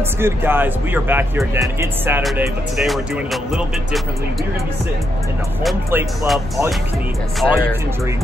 What's good guys? We are back here again. It's Saturday, but today we're doing it a little bit differently. We're gonna be sitting in the home plate club, all you can eat, Yes, all you can drink.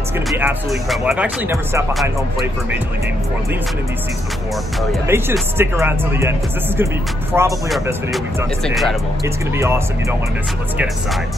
It's gonna be absolutely incredible. I've actually never sat behind home plate for a major league game before. Liam's been in these seats before. Oh, yeah. Make sure to stick around till the end because this is gonna be probably our best video we've done It's today. incredible. It's gonna be awesome. You don't wanna miss it. Let's get inside.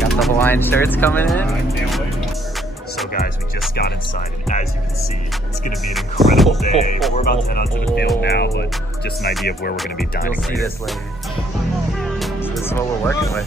Got the Hawaiian shirts coming in. I can't wait. So guys, we just got inside and as you can see, it's gonna be an incredible day. We're about to head out to the field now, but just an idea of where we're gonna be dining You'll see later. this later. So this is what we're working with.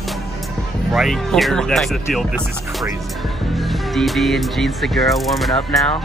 Right oh here Oh next to the field, this is crazy. DB and Jean Segura warming up now.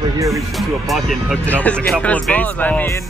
Over here, reached into a bucket, and hooked it up with a couple of is baseballs. balls, I mean.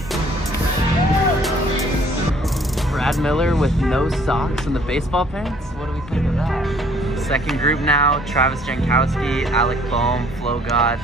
Brad Miller with no socks and the baseball pants? What do we think of that? Second group now, Travis Jankowski, Alec Bohm, Flo Gods.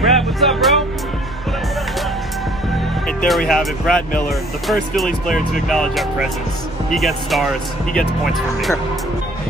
Brad, what's up, bro? And there we have it, Brad Miller, the first Phillies player to acknowledge our presence. He gets stars, he gets points from me.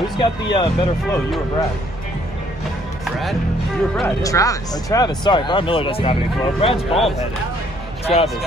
who's got the uh, better flow, you or Brad? Brad? You or Brad? yeah. Travis. Or Travis, sorry, Brad Miller doesn't have any flow. Brad's bald headed. Travis.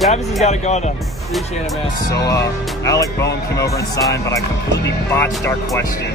Travis has got it going on. Appreciate it, man. So, uh, Alec Bohm came over and signed, but I completely botched our question.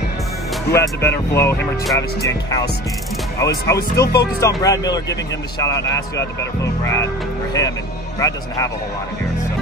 Who had the better flow, him or Travis Jankowski? I was I was still focused on Brad Miller giving him the shout out and I asked who had the better flow, Brad or him, and Brad doesn't have a whole lot of hair. So.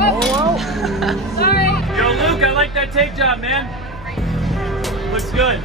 Sorry. Yo, Luke, I like that take job, man. Good.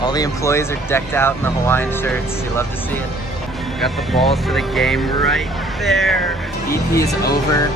All the employees are decked out in the Hawaiian shirts. You love to see it. Got the balls for the game right there. BP is over.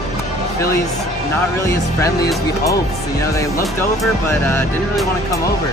Philly's not really as friendly as we hoped. So, you know, they looked over, but uh, didn't really want to come over.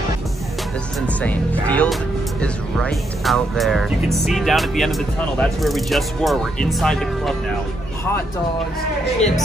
This is insane. Field is right out there. You can see down at the end of the tunnel, that's where we just were. We're inside the club now. Hot dogs, chips,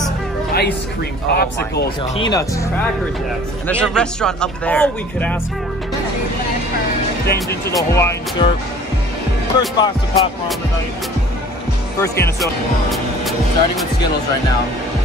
ice cream, Oh popsicles, God. peanuts, cracker jacks. And there's a restaurant up there. All we could ask for. Changed into the Hawaiian shirt. First box of popcorn of the night. First can of soda. Starting with Skittles right now.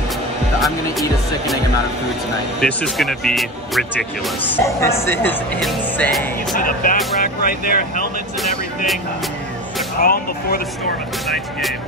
I'm gonna eat a sickening amount of food tonight. This is gonna be ridiculous. This is You insane. see the bag rack right there, helmets and everything. The calm before the storm of tonight's game.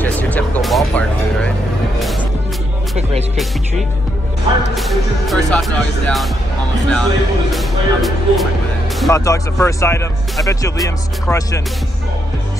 Just your typical ballpark food, right? Quick Rice Krispie treat. First hot dog is down, almost down. I'm fine with it. Hot dog's the first item. I bet you Liam's crushing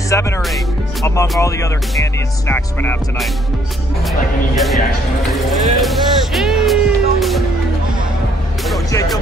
seven or eight among all the other candy and snacks we're gonna have tonight. Go, Jacob.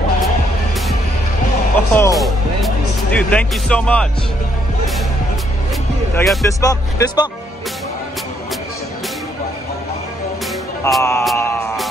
Oh, dude, thank you so much. Did I get a fist bump? Fist bump? Ah.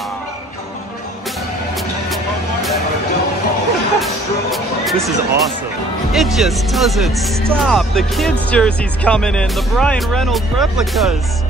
This is awesome. It just doesn't stop. The kids' jerseys coming in, the Bryan Reynolds replicas.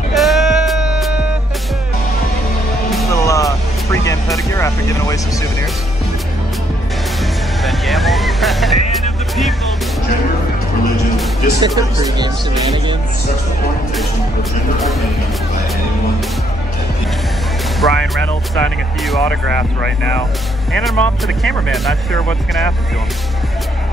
Hey! Little uh, pre-game pedicure after giving away some souvenirs. Ben Gamel. Man of the people. religion, disgrace, Pre-game shenanigans. sexual orientation, or gender identity by anyone. Bryan Reynolds signing a few autographs right now. Handing them off to the cameraman. Not sure what's going to happen to him.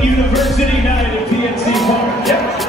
University night at PNC Park. Yep.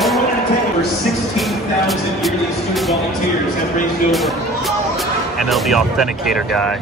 Everyone entertained. Over 16,000 yearly student volunteers have raised over MLB Authenticator guy.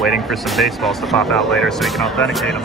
Waiting for some baseballs to pop out later so he can authenticate them.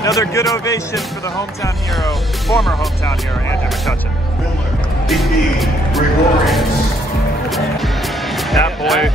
Another good ovation for the hometown hero, former hometown hero, Andrew McCutchen. BP Gregorius. That boy,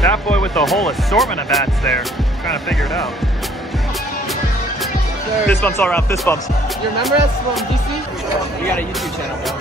that boy with the whole assortment of bats there, trying to figure it out. Fist bumps all around, fist bumps. You remember us from DC? We got a YouTube channel, bro.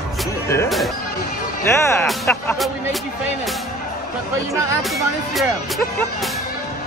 Yeah. But we made you famous. But, but you're not active on Instagram.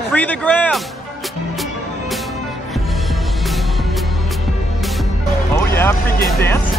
Free the gram! Oh yeah, pregame dance.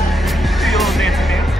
Do your little dancing dance.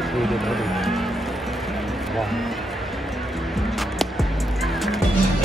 Bryce.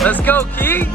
Let's go, Key!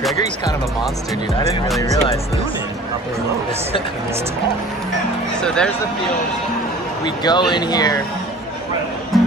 Gregory's kind of a monster, dude. I didn't really realize this. So there's the field. We go in here.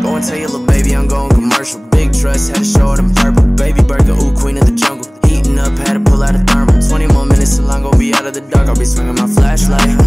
Go and tell your little baby I'm going commercial. Big trust, had to show it in purple. Baby burger, ooh, queen of the jungle. Eating up, had to pull out a thermal. 20 more minutes till I'm gonna be out of the dark. I'll be swinging my flashlight.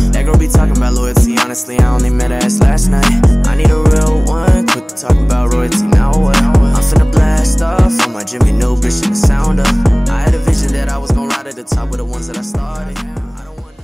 That girl be talking about loyalty. Honestly, I only met her ass last night. I need a real one. Quit to talk about royalty. Now what? I'm finna blast off on my Jimmy No bitch and the sound up. I had a vision that I was gonna ride at the top with the ones that I started. I don't want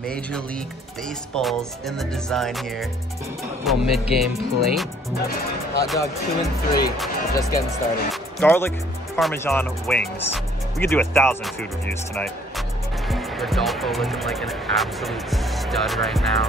Major League Baseball's in the design here. Little mid-game plate. Hot dog two and three. We're just getting started. Garlic Parmesan wings. We could do a thousand food reviews tonight. Rodolfo looking like an absolute stud right now.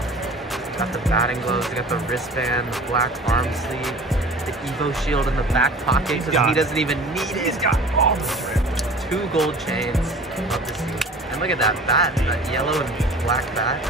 Got the batting gloves, got the wristband, the black arm sleeve, the Evo shield in the back pocket because he doesn't even need it. He's got all the strip. Two gold chains. Love to see. And look at that bat, that yellow and black bat.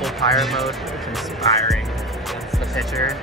Full pirate mode. Inspiring against the pitcher.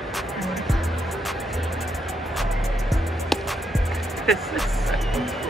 this is so cool.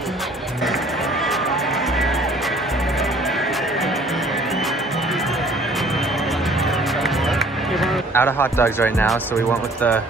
Out of hot dogs right now, so we went with the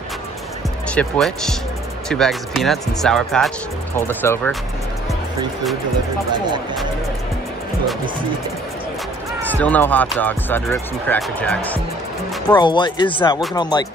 Chipwich, two bags of peanuts and sour patch. Hold us over. Free food delivered by that Let. Still no hot dogs, so I had to rip some Cracker Jacks. Bro, what is that? Working on like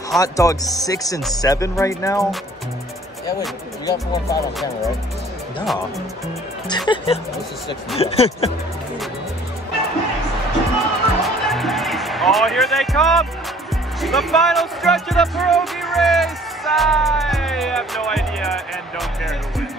hot dogs six and seven right now? Yeah, wait. We got four and five on camera, right? No. This is six and seven. Oh, here they come! The final stretch of the pierogi race! I have no idea and don't care who wins.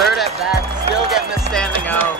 Third at bat, still getting the standing out.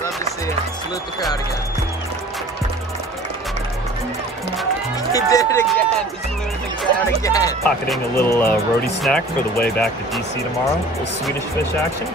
Love to see it. Salute the crowd again. He did it again. He saluted the crowd again. Pocketing a little uh, roadie snack for the way back to DC tomorrow. A little Swedish fish action.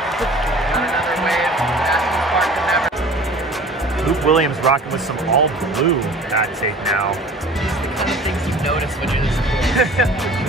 Williams rocking with some all blue at take now. These are the kind of things you notice when you're this close.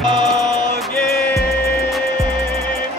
Oh, game!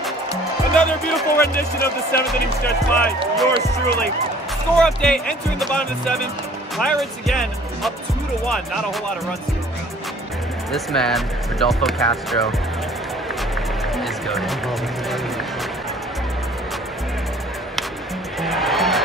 Another beautiful rendition of the seventh inning stretch by yours truly. Score update entering the bottom of the seventh. Pirates again up two to one. Not a whole lot of runs to go around. This man, Rodolfo Castro, is good. Oh,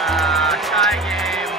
Ah, tie game.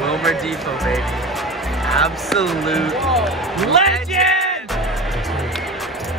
Wilmer Difo, baby. Absolute Legend!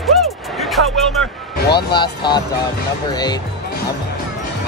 Woo! You cut Wilmer. One last hot dog, number eight. I'm,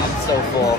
I'm so full,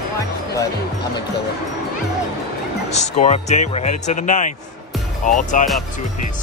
but I'm gonna kill it. Score update. We're headed to the ninth. All tied up two apiece.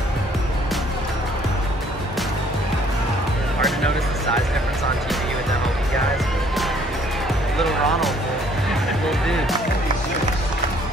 Hard to notice the size difference on TV with MLB guys. Little Ronald, little dude.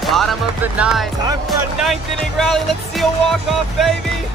Bottom of the ninth. Time for a ninth inning rally. Let's see a walk-off, baby.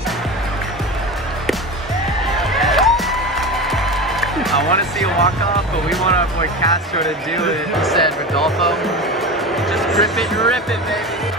I want to see a walk-off, but we want our boy Castro to do it. He said, Rodolfo, just rip it and rip it, baby.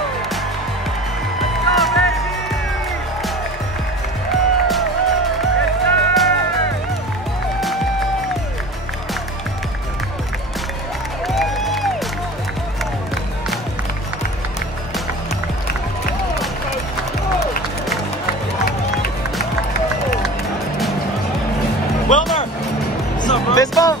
Fist bump.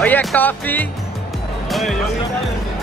oh yeah, coffee.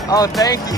Oh, thank you.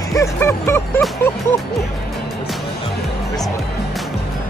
this one.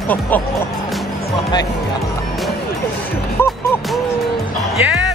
Oh my god. yeah,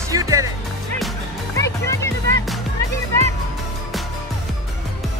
of course I wish you did it. Hey, hey, can I get it back? Can I get it back?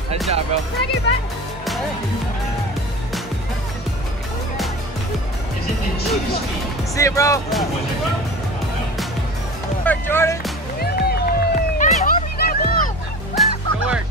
Nice job, bro. Can I get it back? See it, bro. Good work, Jordan. Hey, Homer, you got a ball! Good work.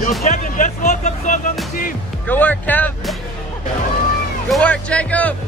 Yo, Kevin, best welcome songs on the team. Good work, Kev. Good work, Jacob.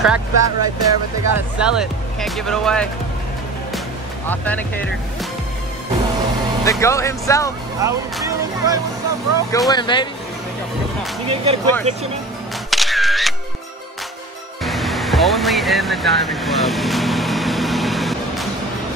Cracked bat right there, but they gotta sell it. Can't give it away. Authenticator. The goat himself. How we feeling? Right, what's up, bro? Good win, baby. You need to get a quick picture, man? Only in the Diamond Club.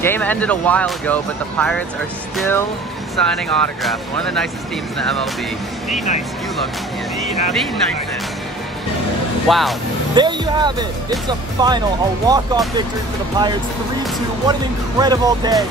Game ended a while ago, but the Pirates are still signing autographs. One of the nicest teams in the MLB. Be nice. You look The the absolute nicest. Wow. There you have it. It's a final, a walk-off victory for the Pirates, 3-2. What an incredible day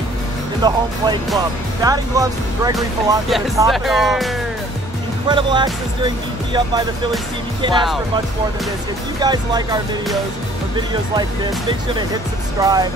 in the home plate club. Batting gloves from Gregory Polanco to Yes, top it off. sir. Incredible access during BP up by the Phillies team. You can't Wow. ask for much more than this. If you guys like our videos or videos like this, make sure to hit subscribe,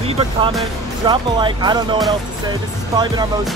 leave a comment, drop a like. I don't know what else to say. This has probably been our most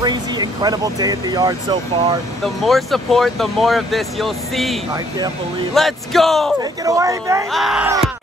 crazy, incredible day at the yard so far. The more support, the more of this you'll see. I can't believe it. Let's go! Take it away, baby! Ah!